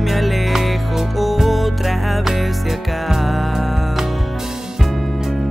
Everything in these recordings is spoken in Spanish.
me alejo otra vez de acá.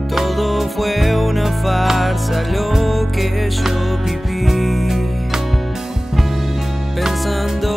Todo fue una farsa lo que yo viví. Pensando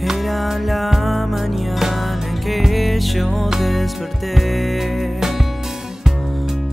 Era la mañana en que yo desperté.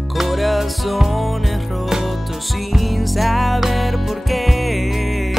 Corazones rotos sin saber por qué.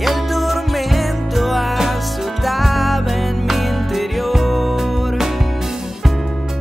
Y el tormento azotaba en mi interior,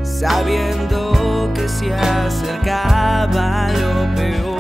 sabiendo que se acercaba lo peor.